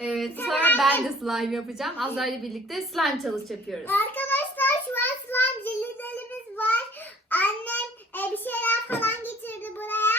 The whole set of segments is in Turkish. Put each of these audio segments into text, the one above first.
Evet sefer ben de slime yapacağım. Azra ile birlikte slime challenge yapıyoruz. Arkadaşlar şu an slime jelilerimiz var. Annem e, bir şeyler falan getirdi buraya.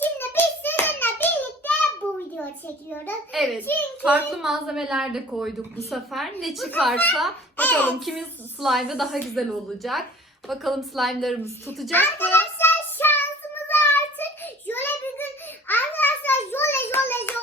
Şimdi biz sizinle birlikte bu videoyu çekiyoruz. Evet Çünkü- farklı malzemeler de koyduk bu sefer. Ne çıkarsa bakalım kimin slime'ı daha güzel olacak. Bakalım slime'larımız tutacak mı? Arkadaşlar şansımız artık. Jöle bir gün arkadaşlar jöle jöle jöle.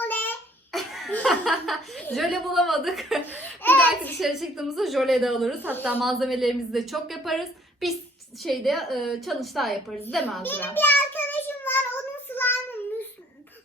Jöle bulamadık. bir dahaki dışarı çıktığımızda jöle de alırız. Hatta malzemelerimizi de çok yaparız. Biz şeyde e, challenge daha yaparız değil mi Azra? Benim bir arkadaşım var. Onun slime'ı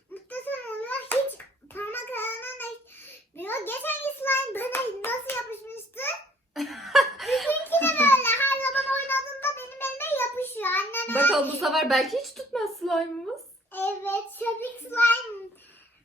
muhteşem oluyor. Hiç parmak arasına diyor. Geçen gün slime bana nasıl yapışmıştı? Bizimki de böyle. Her zaman oynadığımda benim elime yapışıyor. Annem Bakalım bu sefer belki hiç tutmaz slime'ımız. Evet köpük slime.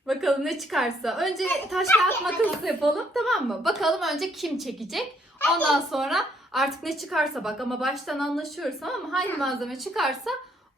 Bakalım ne çıkarsa. Önce taş kağıt makas yapalım tamam mı? Bakalım önce kim çekecek. Ondan sonra artık ne çıkarsa bak ama baştan anlaşıyoruz tamam mı? Hangi malzeme çıkarsa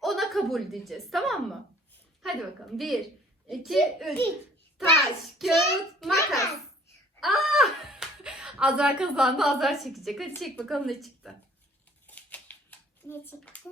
ona kabul diyeceğiz tamam mı? Hadi bakalım. Bir, iki, üç. Taş, kağıt, makas. Aa! Azra kazandı. Azra çekecek. Hadi çek bakalım ne çıktı. Ne çıktı?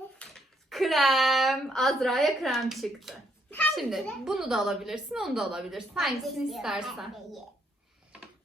Krem. Azra'ya krem çıktı. Şimdi bunu da alabilirsin, onu da alabilirsin. Hangisini istersen.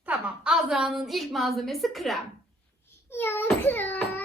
Tamam. Azra'nın ilk malzemesi krem. Ya krem.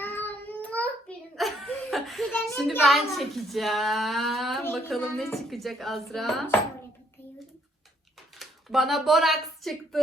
Oh, benim. Şimdi ben çekeceğim. Bakalım ne çıkacak Azra. Bana boraks çıktı.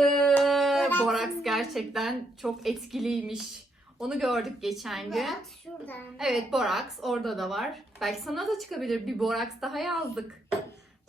Boraks gerçekten çok etkiliymiş. Onu gördük geçen gün. Bak şuradan. Evet boraks orada da var. Belki sana da çıkabilir. Bir boraks daha yazdık.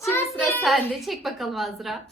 Şimdi sıra sende. Çek bakalım Azra.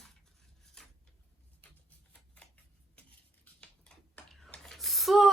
Su.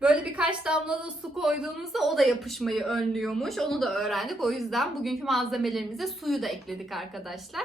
Böyle birkaç damla da su koyduğumuzda o da yapışmayı önlüyormuş. Onu da öğrendik. O yüzden bugünkü malzemelerimize suyu da ekledik arkadaşlar.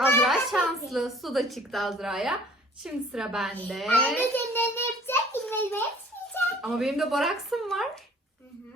Azra şanslı. Su da çıktı Azra'ya. Şimdi sıra bende. Anne senin ne yapacak? Bilmem ne Ama benim de boraksım var. Hı hı.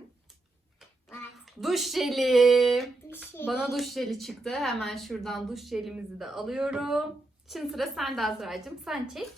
Bak, Duş jeli. bir şey. Bana duş jeli çıktı. Hemen şuradan duş jelimizi de alıyorum. Şimdi sıra sende Azra'cığım. Sen çek.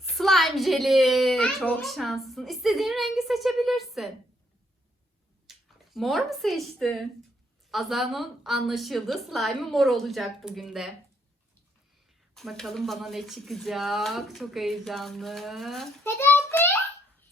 Slime jeli. Çok şanslısın. İstediğin rengi seçebilirsin. Mor mu seçtin? Azra'nın anlaşıldığı slime'ı mor olacak bugün de. Bakalım bana ne çıkacak. Çok heyecanlı. Hadi.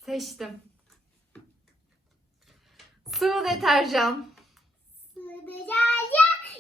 Seçtim. Sıvı deterjan.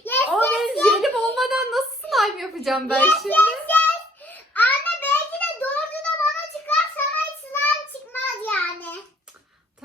Yes Ama yes benim yes. jelim olmadan nasıl slime yapacağım ben Yes şimdi? yes yes. Anne belki de doğru da bana çıkar sana hiç slime çıkmaz yani.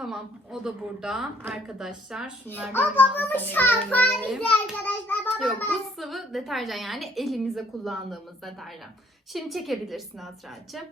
Tamam o da burada arkadaşlar. Şunlar O babamın şampuanıydı arkadaşlar. Baba Yok ben. bu sıvı deterjan yani elimize kullandığımız deterjan. Şimdi çekebilirsin Azra'cığım.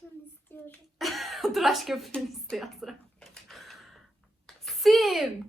Şunu istiyorum. Tıraş köpüğünü istiyor Azra. Sim.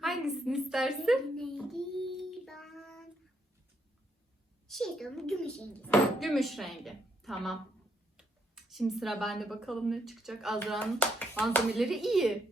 Hangisini istersin? Şey diyorum gümüş rengi. Gümüş rengi. Tamam. Şimdi sıra bende bakalım ne çıkacak. Azra'nın malzemeleri iyi.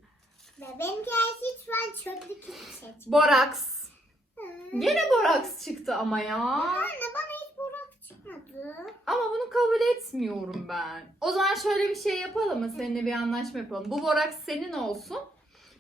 Ve benimki hiç ben çöplük hiçbir şey. Boraks. Hmm. Gene boraks çıktı ama ya. Anne bana hiç borak çıkmadı. Ama bunu kabul etmiyorum ben. O zaman şöyle bir şey yapalım mı? Seninle bir anlaşma yapalım. Bu boraks senin olsun.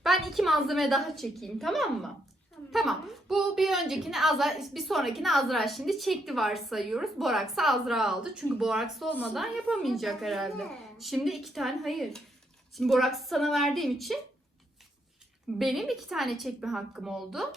Ben iki malzeme daha çekeyim tamam mı? Tamam. Bu bir öncekini Azra, bir sonrakini Azra şimdi çekti varsayıyoruz. Boraks'ı Azra aldı. Çünkü boraks olmadan yapamayacak herhalde. Şimdi iki tane hayır. Şimdi boraksı sana verdiğim için benim iki tane çekme hakkım oldu.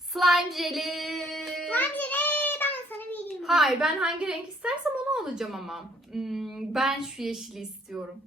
Slime jeli. Bence de ben sana vereyim. Hayır ben hangi renk istersem onu alacağım ama. Hmm, ben şu yeşili istiyorum.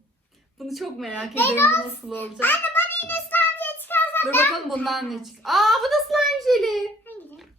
Bunu çok merak ediyorum nasıl olacak. Anne bana yine slime çıkarsa Dur bakalım bundan ne çık. Aa bu da slime jeli. hangi renk?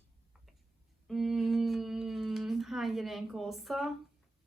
Hmm, hangi renk olsa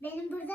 Benim burada.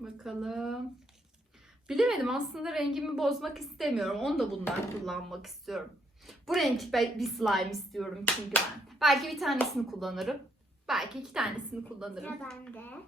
bakalım. Bilemedim aslında rengimi bozmak istemiyorum. Onu da bundan kullanmak istiyorum. Bu renk bir slime istiyorum çünkü ben. Belki bir tanesini kullanırım. Belki iki tanesini kullanırım. Sıra bende. Slime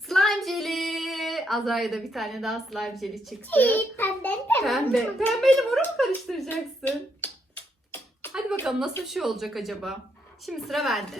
Slime jeli. Azra'ya da bir tane daha slime jeli çıktı. Çiğ, pembe, Pembe. Pembeyle moru mu karıştıracaksın? Hadi bakalım nasıl bir şey olacak acaba? Şimdi sıra bende.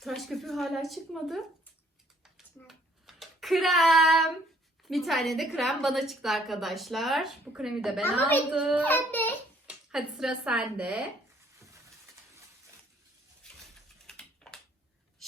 Tıraş köpüğü hala çıkmadı. Krem. Bir tane de krem bana çıktı arkadaşlar. Bu kremi de ben Ama aldım. Pembe. Hadi sıra sende.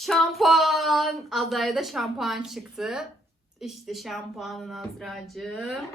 Şampuan. Azra'ya da şampuan çıktı. İşte şampuanın Azra'cığım.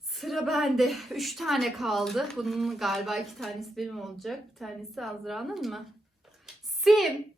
Sıra bende. Üç tane kaldı. Bunun galiba iki tanesi benim olacak. Bir tanesi Azra'nın mı? Sim.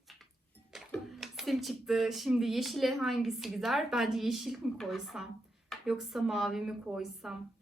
Sim çıktı. Şimdi yeşile hangisi gider? Bence yeşil mi koysam? Yoksa mavi mi koysam?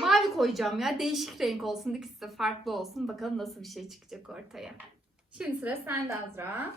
Mavi koyacağım ya. Değişik renk olsun. İkisi de farklı olsun. Bakalım nasıl bir şey çıkacak ortaya. Şimdi sıra sende Azra.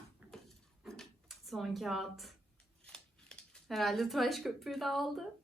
Son kağıt. Herhalde tıraş köpüğü de aldı.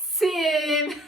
Sim.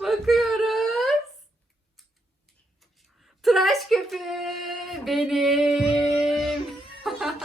Bakıyoruz. Tıraş köpüğü benim.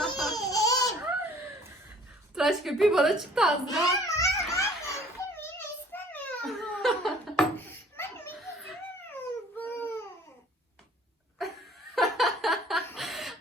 Tıraş köpüğü bana çıktı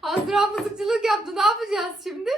Azra mızıkçılık yaptı. Ne yapacağız şimdi?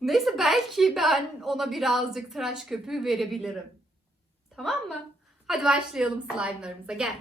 Neyse belki ben ona birazcık tıraş köpüğü verebilirim. Tamam mı? Hadi başlayalım slime'larımıza. Gel.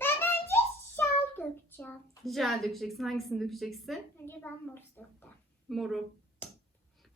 Ben önce şal dökeceğim. Jel dökeceksin. Hangisini dökeceksin? Önce ben mor döktüm. Moru.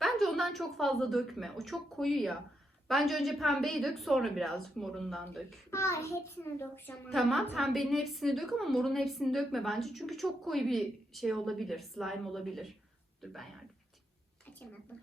Bence ondan çok fazla dökme. O çok koyu ya. Bence önce pembeyi dök sonra birazcık morundan dök. Hayır hepsini dökeceğim. anne. Tamam pembenin hepsini dök ama morun hepsini dökme bence. Çünkü çok koyu bir şey olabilir. Slime olabilir. Dur ben yardım edeyim. Açamadım.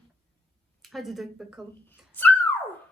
Hadi dök bakalım.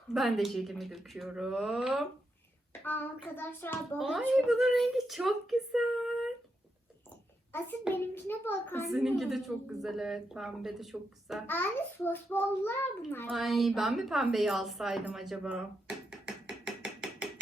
Ben de jelimi döküyorum. Arkadaşlar baba Ay çok... bunun rengi çok güzel. Asıl benimkine bak anne. Seninki de çok güzel evet. Pembe de çok güzel. Anne sos bollar bunlar. Ay ben mi pembeyi alsaydım acaba?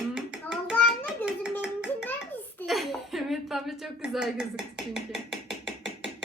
Hı? Ne oldu anne gözüm benimkinden mi istedi? Evet pembe çok güzel gözüktü çünkü.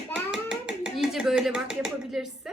ben İyice böyle bak yapabilirsin.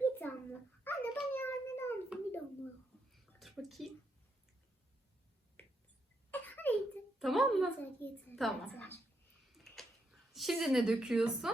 bir damla. Anne ben eder misin bir damla? Dur bakayım. Tamam mı? Yeter yeter. Tamam. yeter. Şimdi ne döküyorsun?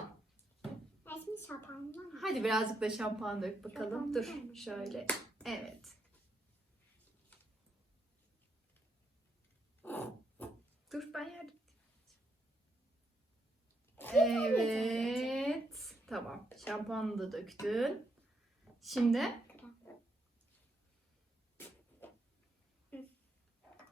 Ben şimdi şapanla mı? Hadi birazcık da şampuan dök bakalım. Şampuan Dur mı? şöyle. Evet. Dur ben yardım edeyim. Evet. Tamam. Şampuanı da döktün. Şimdi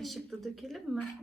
kaşıkla dökelim mi?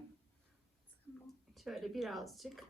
Şöyle birazcık.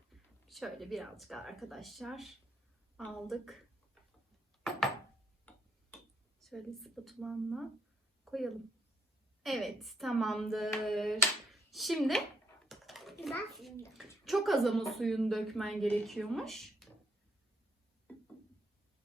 Şöyle birazcık arkadaşlar. Aldık. Şöyle spatulanla koyalım. Evet tamamdır. Şimdi çok az ama suyunu dökmen gerekiyormuş.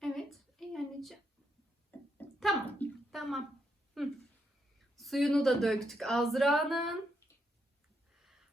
Evet. İyi anneciğim. Tamam. Tamam. Suyunu da döktük Azra'nın.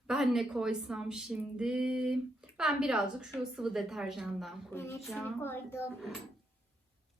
Ben ne koysam şimdi? Ben birazcık şu sıvı deterjandan Ben hepsini koyacağım. koydum.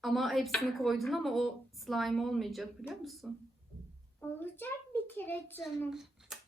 Ama hepsini koydun ama o slime olmayacak biliyor musun? Olacak bir kere canım.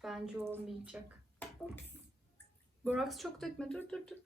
Bence olmayacak. Ups. Boraks çok dökme. Dur dur dur.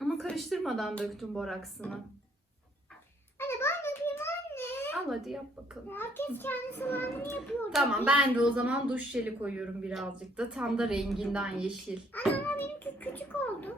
Ama karıştırmadan döktüm boraksını. Anne ben yapayım anne. Al hadi yap bakalım. Herkes kendi sıvırını yapıyor. Tamam ben de o zaman duş jeli koyuyorum birazcık da. Tam da renginden yeşil. Anne ama benimki küçük oldu.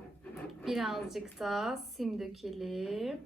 Birazcık da sim dökelim.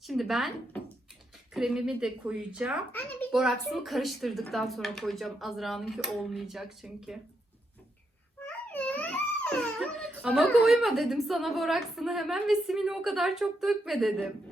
Şimdi ben kremimi de koyacağım. Boraksımı karıştırdıktan sonra koyacağım. Azra'nınki olmayacak çünkü. Ama koyma dedim sana boraksını hemen ve simini o kadar çok dökme dedim.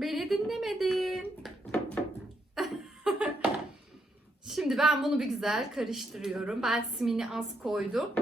Beni dinlemedin. Şimdi ben bunu bir güzel karıştırıyorum. Ben simini az koydum.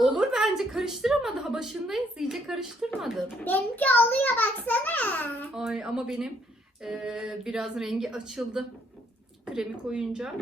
Olur bence karıştır ama daha başındayız. İyice karıştırmadın. Benimki oluyor baksana. Ay ama benim eee, biraz rengi açıldı. Kremi koyunca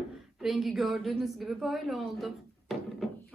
rengi gördüğünüz gibi böyle oldu.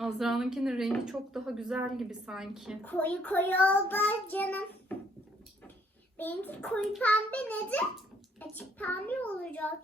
Azra'nınkinin rengi çok daha güzel gibi sanki. Koyu koyu oldu canım. Benimki koyu pembe nedir? Açık pembe olacak.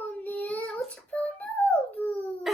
Anne açık pembe oldu.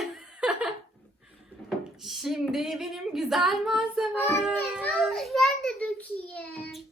Şimdi benim güzel malzemem. Anne ne olur ben de dökeyim.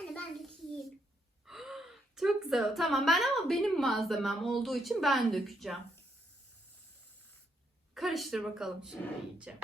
Anne ben dökeyim. Çok güzel. Tamam ben ama benim malzemem olduğu için ben dökeceğim. Karıştır bakalım şimdi iyice.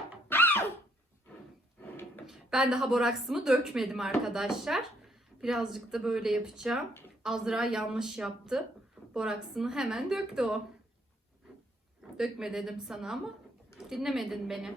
Ben daha boraksımı dökmedim arkadaşlar. Birazcık da böyle yapacağım. Azra yanlış yaptı. Boraksını hemen döktü o. Dökme dedim sana ama dinlemedin beni.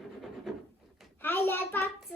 Hala baktı.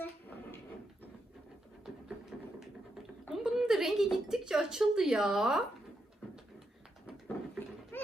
Ama bunun da rengi gittikçe açıldı ya.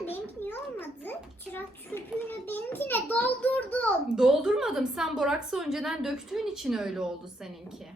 Anne benimki niye olmadı? Çırak köpüğünü benimkine doldurdum. Doldurmadım. Sen boraksı önceden döktüğün için öyle oldu seninki.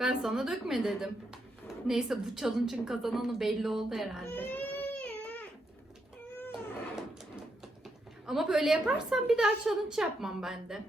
Ben sana dökme dedim. Neyse bu challenge'ın kazananı belli oldu herhalde. Ama böyle yaparsan bir daha challenge yapmam ben de.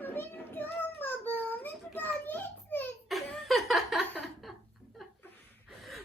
Benimki olmadı. Ne güzel yetsin.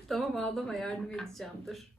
Tamam ağlama yardım edeceğim dur.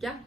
Gel.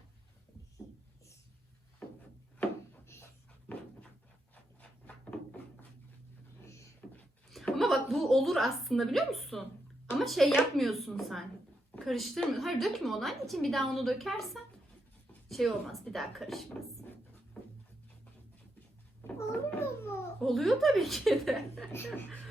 Ama bak bu olur aslında biliyor musun? Ama şey yapmıyorsun sen. Karıştırmıyorsun. Hayır dökme onu anneciğim. Bir daha onu dökersen şey olmaz. Bir daha karışmaz. Oluyor mu? Oluyor tabii ki de.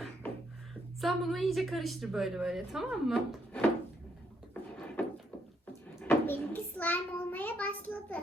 sen bunu iyice karıştır böyle böyle tamam mı? Benimki slime olmaya başladı.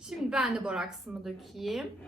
Şimdi ben de boraksımı dökeyim.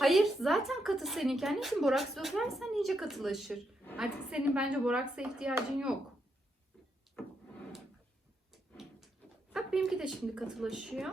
Hayır zaten katı seninki. Anneciğim boraks dökersen iyice katılaşır. Artık senin bence boraksa ihtiyacın yok. Bak benimki de şimdi katılaşıyor.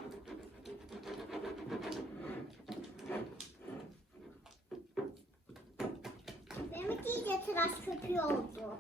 Benimki iyice tıraş köpüğü oldu.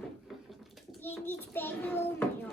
Rengi hiç belli olmuyor.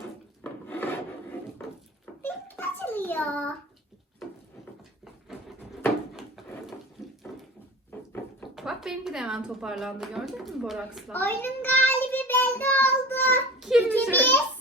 Benimki açılıyor. Bak benimki de hemen toparlandı. Gördün mü boraksla? Oyunun galibi belli oldu. Kimmiş? İkimiz.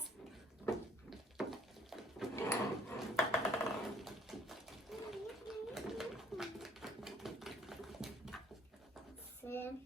Sim.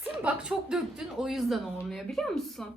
Sim bak çok döktün o yüzden olmuyor biliyor musun?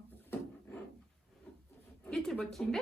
Getir bakayım bir.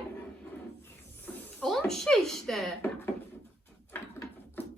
Olmuş şey işte.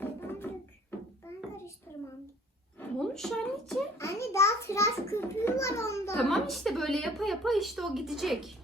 Ben dök. Ben karıştırmam. Olmuş anneciğim. Anne daha tıraş köpüğü var onda. Tamam işte böyle yapa yapa işte o gidecek.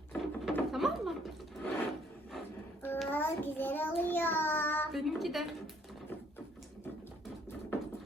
Tamam mı? Aa, güzel oluyor. Benimki de.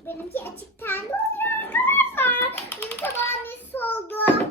Benimki açık pembe oluyor arkadaşlar. Benim tabağım üst oldu.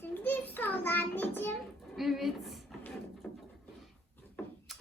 Seninki de üst oldu anneciğim. Evet.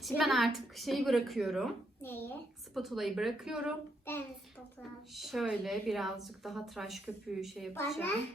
Şimdi ben artık şeyi bırakıyorum. Neyi? Spatula'yı bırakıyorum. Ben ıspatıyorum. Şöyle birazcık daha tıraş köpüğü şey Bana yapacağım.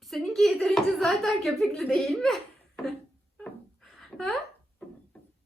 Seninki yeterince zaten köpüklü değil mi?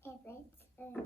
evet öyle.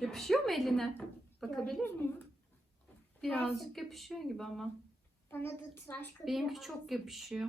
Yapışıyor mu eline? Bakabilir miyim? Birazcık yapışıyor gibi ama. Bana da tıraş köpüğü Benimki çok yapışıyor.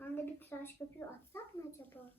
Ben de bir tıraş köpüğü atsak mı acaba?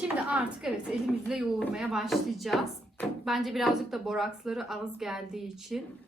Şimdi artık evet elimizle yoğurmaya başlayacağız. Bence birazcık da boraksları az geldiği için.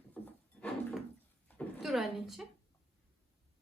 Dur anneciğim.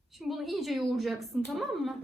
Şimdi bunu iyice yoğuracaksın tamam mı?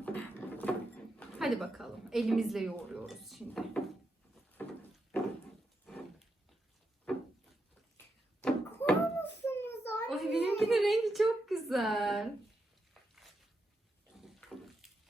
Hadi bakalım. Elimizle yoğuruyoruz şimdi. Ay benimkinin rengi çok güzel.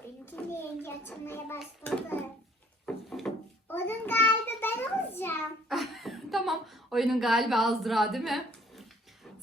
Benimkinin rengi açılmaya başladı. Onun galiba ben olacağım. Oyunun galibi Azra değil mi?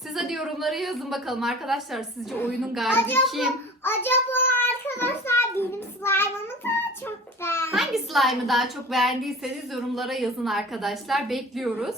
Siz hadi yorumlara yazın bakalım arkadaşlar. Sizce oyunun galibi kim? Acaba arkadaşlar benim slime'ımı daha çok beğendi. Hangi slime'ı daha çok beğendiyseniz yorumlara yazın arkadaşlar. Bekliyoruz.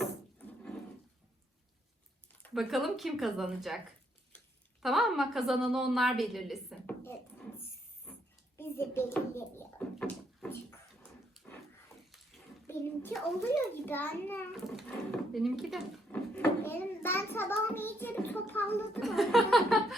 Bakalım kim kazanacak. Tamam mı? Kazananı onlar belirlesin. Evet. Biz de belirleyelim. Benimki oluyor gibi anne. Benimki de. Benim ben tabağımı iyice bir toparladım anne.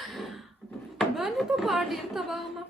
Ben de toparlayayım tabağımı.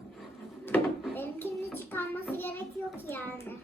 Benimkinin çıkarması gerek yok yani.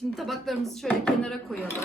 Şimdi tabaklarımızı şöyle kenara koyalım.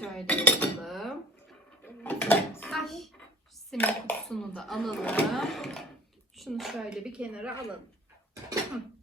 Şöyle yapalım. Ay, simin kutusunu da alalım. Şunu şöyle bir kenara alalım. Hı.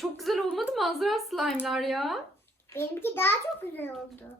Çok güzel olmadı mı Azra slime'lar ya? Benimki daha çok güzel oldu.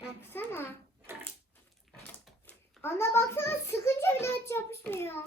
Baksana. Ana baksana sıkınca bile hiç yapışmıyor.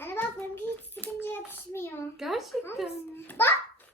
Anne bak benimki hiç sıkınca yapışmıyor. Gerçekten mi? Bak.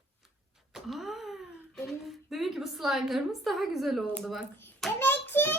Aa, Benim... demek ki bu slime'larımız daha güzel oldu bak. Demek ki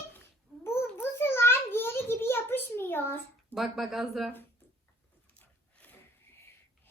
bu, bu slime diğeri gibi yapışmıyor. Bak bak Azra.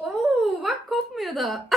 Oo bak kopmuyor da.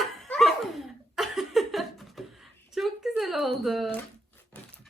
çok güzel oldu.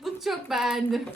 Bunu çok beğendim.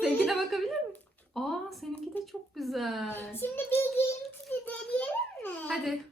Seninkine bakabilir miyim? Aa seninki de çok güzel. Şimdi bilgilerimizi de deneyelim mi? Hadi.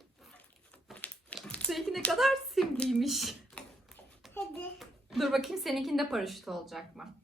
Seninki ne kadar simliymiş. Hadi. Dur bakayım seninkinde paraşüt olacak mı?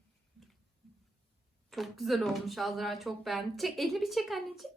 Çok güzel olmuş Azra çok beğendim. Çek elini bir çek anneciğim.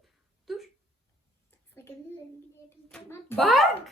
Bak.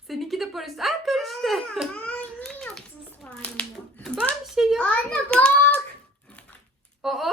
Seninki de paraşüt. Ay karıştı. Niye yaptın slime'ı? Ben bir şey yap. Anne bak. Aa.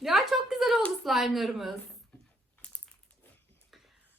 Ya çok güzel oldu slime'larımız.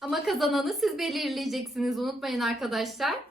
Ama kazananı siz belirleyeceksiniz. Unutmayın arkadaşlar.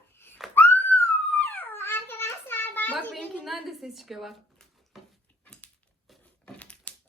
Ben Bak benimkinden de ses çıkıyor bak.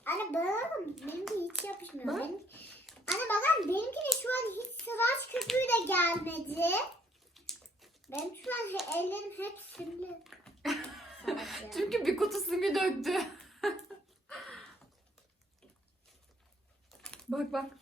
Anne bakın benimki hiç yapışmıyor. Bak. Benim... Anne bakın benimkine şu an hiç sıraç köpüğü de gelmedi. Benim şu an he- ellerim hep simli. Çünkü bir kutu simi döktü. bak bak.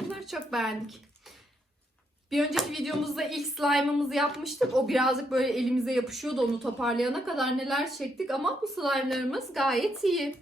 Bunları çok beğendik. Bir önceki videomuzda ilk slime'ımızı yapmıştık. O birazcık böyle elimize yapışıyordu onu toparlayana kadar neler çektik. Ama bu slime'larımız gayet iyi.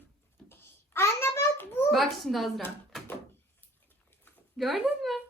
Anne bak bu. Bak şimdi Azra. Gördün mü?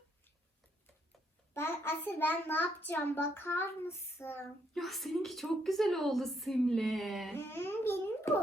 Ben asıl ben ne yapacağım bakar mısın? Ya seninki çok güzel oldu simli. Hmm, benim bu.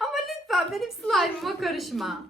Ama lütfen benim slime'ıma karışma.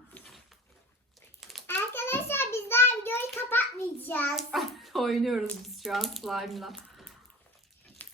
Arkadaşlar biz daha videoyu kapatmayacağız. Oynuyoruz biz şu an slime'la.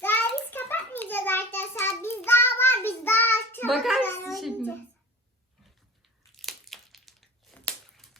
Daha biz kapatmayacağız arkadaşlar. Biz daha var. Biz daha Bakar mısın şimdi?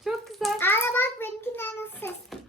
Çok güzel. Ana bak benimkinden nasıl ses.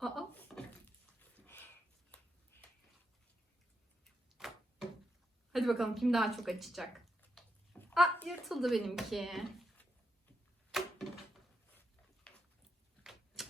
Aa. Hadi bakalım kim daha çok açacak. Aa yırtıldı benimki.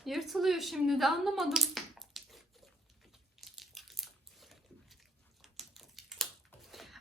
Yırtılıyor şimdi de anlamadım.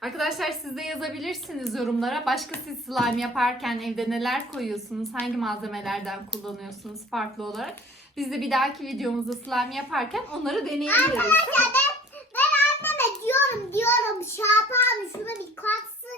Arkadaşlar siz de yazabilirsiniz yorumlara. Başka siz slime yaparken evde neler koyuyorsunuz? Hangi malzemelerden kullanıyorsunuz farklı olarak? Biz de bir dahaki videomuzda slime yaparken onları deneyebiliriz. Arkadaşlar ben, ben anneme diyorum diyorum şapan şuna bir katsı.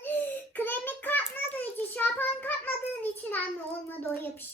Kremi katmadığı için şapan katmadığın için anne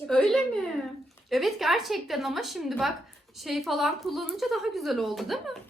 o yapışık. Öyle mi? Evet gerçekten ama şimdi bak şey falan kullanınca daha güzel oldu değil mi?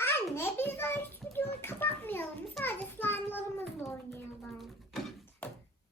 Anne biz daha hiç videoyu kapatmayalım. Sadece slime'larımızla oynayalım.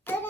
Öyle,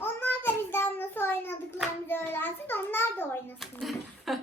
onlar da bizden nasıl oynadıklarımızı öğrensin onlar da oynasınlar.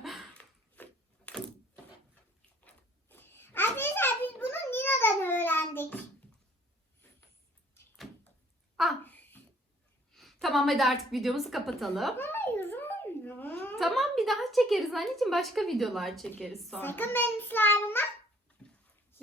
Arkadaşlar biz bunu Nina'dan öğrendik. Ah. Tamam hadi artık videomuzu kapatalım. Hayır, hayır. Tamam bir daha çekeriz anneciğim. Başka videolar çekeriz sonra. Sakın benim slime'ıma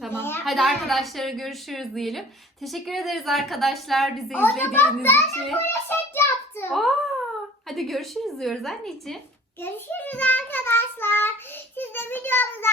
Tamam. Hadi arkadaşlara görüşürüz diyelim. Teşekkür ederiz arkadaşlar bizi O zaman izlediğiniz için. paraşüt yaptım. Aa, hadi görüşürüz diyoruz anneciğim. Görüşürüz arkadaşlar. Siz de videomuza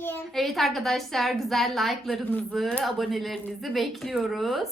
unutmayın. Evet arkadaşlar güzel like'larınızı, abonelerinizi bekliyoruz.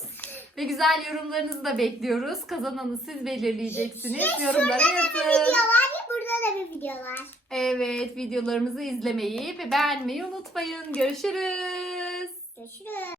Ve güzel yorumlarınızı da bekliyoruz. Kazananı siz belirleyeceksiniz. Yorumlara Şurada da bir video yazın. var ya burada da bir video var. Evet videolarımızı izlemeyi ve beğenmeyi unutmayın. Görüşürüz. Görüşürüz.